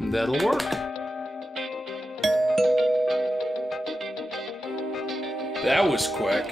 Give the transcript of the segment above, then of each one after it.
That'll work. That was quick.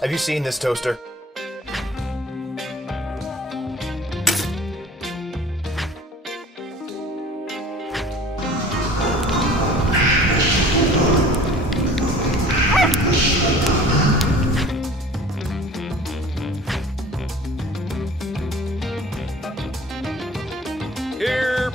Have you seen this toaster?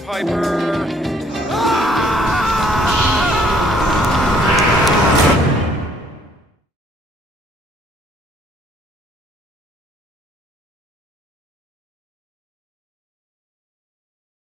Piper.